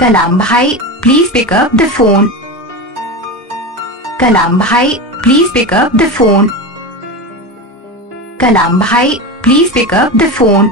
Kalam bhai, please pick up the phone. Kalam bhai, please pick up the phone. Kalam bhai, please pick up the phone.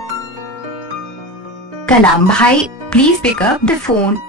Kalam bhai, please pick up the phone.